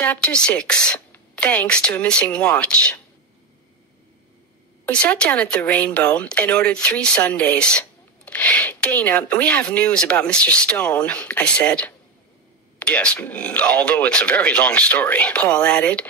Chapter 6 Thanks to a Missing Watch. We sat down at the Rainbow and ordered three sundaes. Dana, we have news about Mr. Stone, I said. Yes, although it's a very long story. Paul added.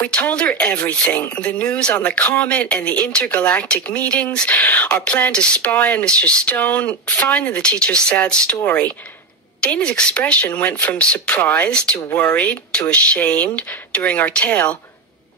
We told her everything the news on the comet and the intergalactic meetings, our plan to spy on Mr. Stone, finally the teacher's sad story. Dana's expression went from surprised to worried to ashamed during our tale.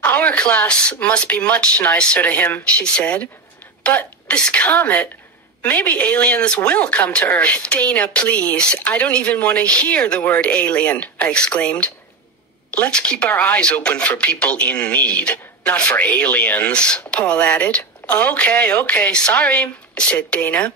Our class must be much nicer to him, she said. But this comet, maybe aliens will come to Earth. Dana, please. I don't even want to hear the word alien, I exclaimed. Let's keep our eyes open for people in need, not for aliens, Paul added. Okay, okay, sorry, said Dana.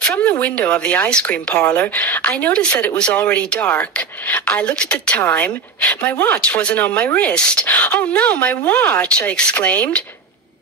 From the window of the ice cream parlor, I noticed that it was already dark. I looked at the time. My watch wasn't on my wrist. Oh no, my watch! I exclaimed.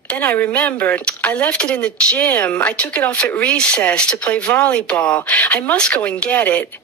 Then I remembered. I left it in the gym. I took it off at recess to play volleyball. I must go and get it.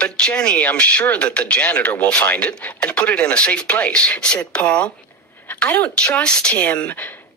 But Jenny, I'm sure that the janitor will find it and put it in a safe place, said Paul. I don't trust him.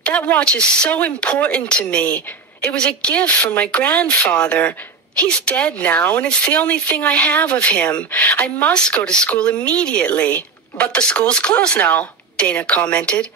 That watch is so important to me. It was a gift from my grandfather. He's dead now, and it's the only thing I have of him. I must go to school immediately. But the school's closed now, Dana commented.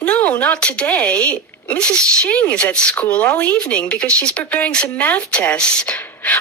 No, not today. Mrs. Ching is at school all evening because she's preparing some math tests.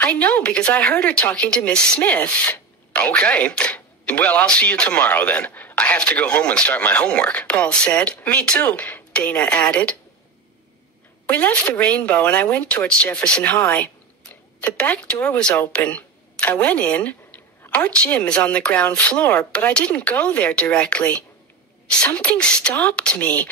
I know because I heard her talking to Miss Smith. Okay. Well, I'll see you tomorrow then. I have to go home and start my homework. Paul said. Me too, Dana added. We left the rainbow and I went towards Jefferson High. The back door was open. I went in. Our gym is on the ground floor, but I didn't go there directly. Something stopped me.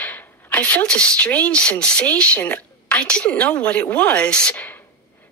I felt a strange sensation. I didn't know what it was.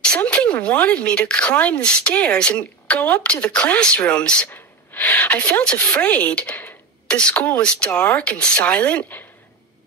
Something wanted me to climb the stairs and go up to the classrooms. I felt afraid. The school was dark and silent.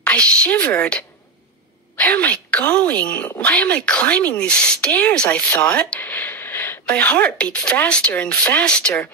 I shivered. Where am I going? Why am I climbing these stairs? I thought. My heart beat faster and faster.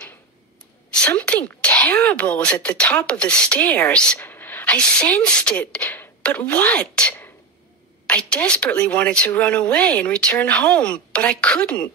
Something terrible was at the top of the stairs. I sensed it. But what? I desperately wanted to run away and return home, but I couldn't.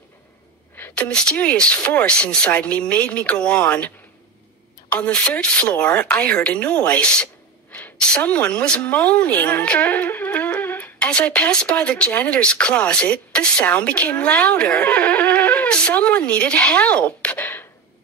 The mysterious force inside me made me go on. On the third floor, I heard a noise. Someone was moaning. As I passed by the janitor's closet, the sound became louder. Someone needed help.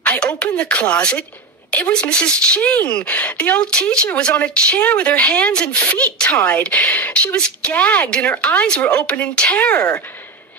I opened the closet. It was Mrs. Ching. The old teacher was on a chair with her hands and feet tied. She was gagged and her eyes were open in terror.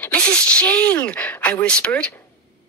Mrs. Ching, I whispered.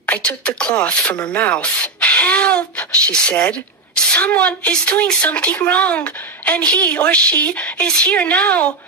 I took the cloth from her mouth. Help, she said. Someone is doing something wrong, and he or she is here now.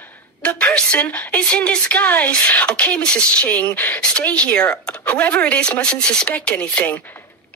The person is in disguise. Okay, Mrs. Ching, stay here. Whoever it is mustn't suspect anything.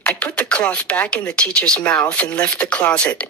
I put the cloth back in the teacher's mouth and left the closet.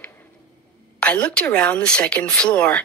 I looked around the second floor.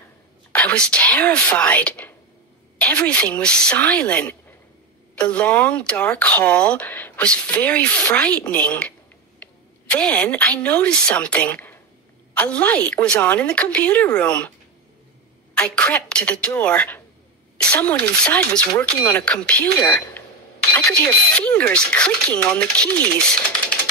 I was terrified. Everything was silent. The long, dark hall was very frightening. Then I noticed something. A light was on in the computer room. I crept to the door. Someone inside was working on a computer. I could hear fingers clicking on the keys.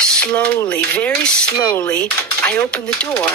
Slowly, very slowly, I opened the door.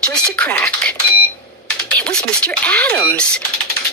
Just a crack. It was Mr. Adams.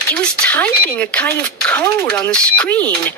He was typing a kind of code on the screen.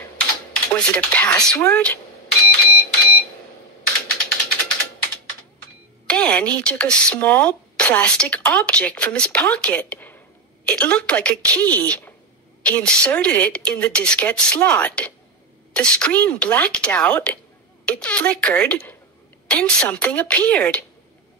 Was it a password? Then he took a small plastic object from his pocket. It looked like a key. He inserted it in the diskette slot. The screen blacked out. It flickered. Then something appeared.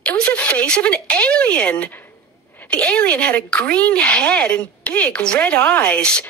It was the face of an alien. The alien had a green head and big red eyes.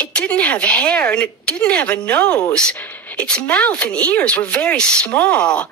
It didn't have hair and it didn't have a nose. Its mouth and ears were very small.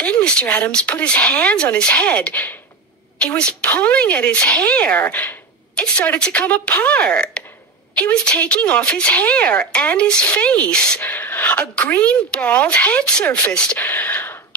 Then Mr. Adams put his hands on his head. He was pulling at his hair. It started to come apart. He was taking off his hair and his face. A green bald head surfaced.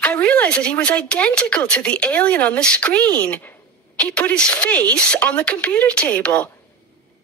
I realized that he was identical to the alien on the screen. He put his face on the computer table.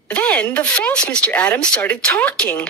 Then the false Mr. Adams started talking.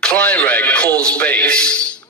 Clyreg calls base.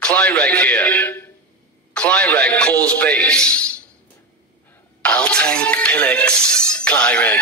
Clyreg here. Clyreg calls base. Altank Pilex, Clyreg.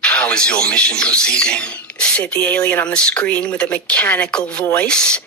How is your mission proceeding? said the alien on the screen with a mechanical voice.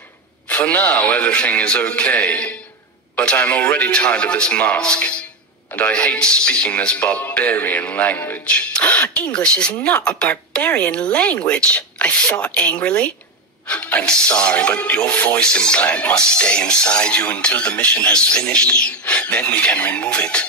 For now, everything is okay. But I'm already tired of this mask. And I hate speaking this barbarian language. English is not a barbarian language, I thought angrily. I'm sorry, but your voice implant must stay inside you until the mission has finished. Then we can remove it.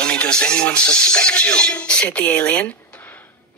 Tell me, does anyone suspect you? said the alien.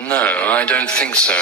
No, I don't think so.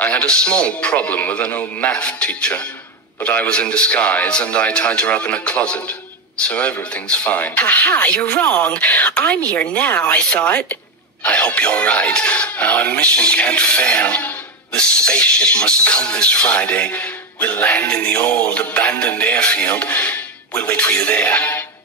I had a small problem with an old math teacher, but I was in disguise and I tied her up in a closet. So everything's fine. Ha ha, you're wrong. I'm here now, I thought. I hope you're right. Our mission can't fail. The spaceship must come this Friday. We'll land in the old abandoned airfield. We'll wait for you there.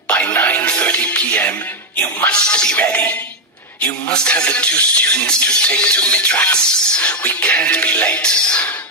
By 9.30 p.m., you must be ready. You must have the two students to take to Mitrax. We can't be late.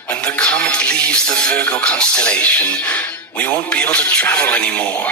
When the comet leaves the Virgo constellation, we won't be able to travel anymore.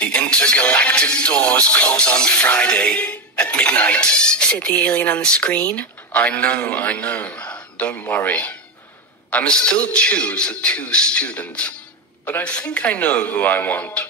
The intergalactic doors close on Friday at midnight, said the alien on the screen. I know, I know. Don't worry. I must still choose the two students, but I think I know who I want.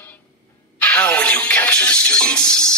How will you capture the students?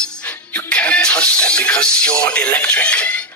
You can't touch them because you're electric.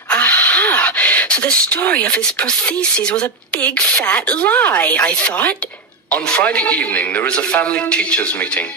Aha! So the story of his prostheses was a big fat lie, I thought. On Friday evening, there is a family teachers' meeting.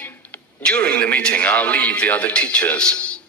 During the meeting, I'll leave the other teachers.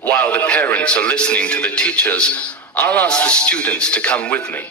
While the parents are listening to the teachers, I'll ask the students to come with me.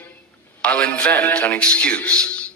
I'll invent an excuse.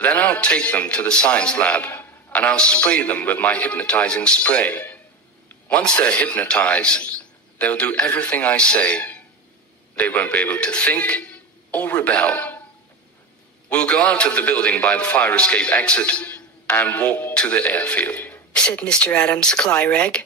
Then I'll take them to the science lab and I'll spray them with my hypnotizing spray. Once they're hypnotized, they'll do everything I say. They won't be able to think or rebel. We'll go out of the building by the fire escape exit and walk to the airfield, said Mr. Adams Clyreg.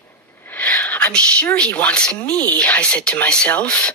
I'm sure he wants me, I said to myself.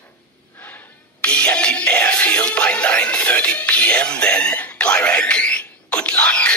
Be at the airfield by 9.30 p.m. then, Clyreg. Good luck.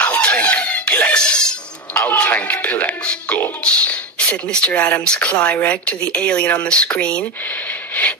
Altank Pilex. I'll tank Pilex, Gortz, said Mr. Adams Clyreg to the alien on the screen.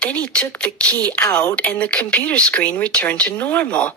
Then he took the key out and the computer screen returned to normal.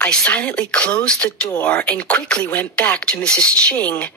I silently closed the door and quickly went back to Mrs. Ching.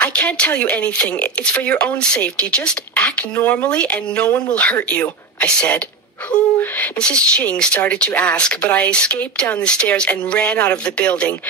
I can't tell you anything. It's for your own safety. Just act normally and no one will hurt you. I said. Who? Mrs. Ching started to ask, but I escaped down the stairs and ran out of the building.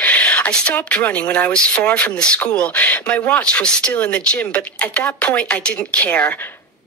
I stopped running when I was far from the school. My watch was still in the gym, but at that point I didn't care.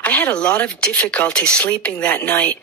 I had a lot of difficulty sleeping that night.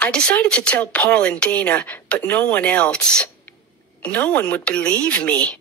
I decided to tell Paul and Dana, but no one else. No one would believe me.